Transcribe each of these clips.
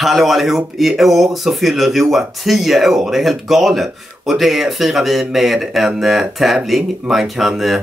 Hallå allihop! I år så fyller Roa 10 år. Det är helt galet. Och det firar vi med en eh, tävling. Man kan eh,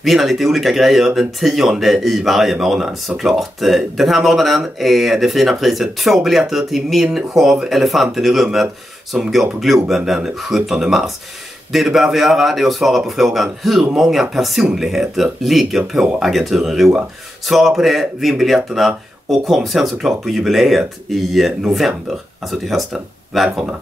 vinna lite olika grejer den tionde i varje månad såklart. Eh, den här månaden är det fina priset två biljetter till min show Elefanten i rummet som går på Globen den 17 mars. Det du behöver göra det är att svara på frågan hur många personligheter ligger på agenturen Roa? Svara på det, vinn biljetterna och kom sen såklart på jubileet i november, alltså till hösten. Välkomna!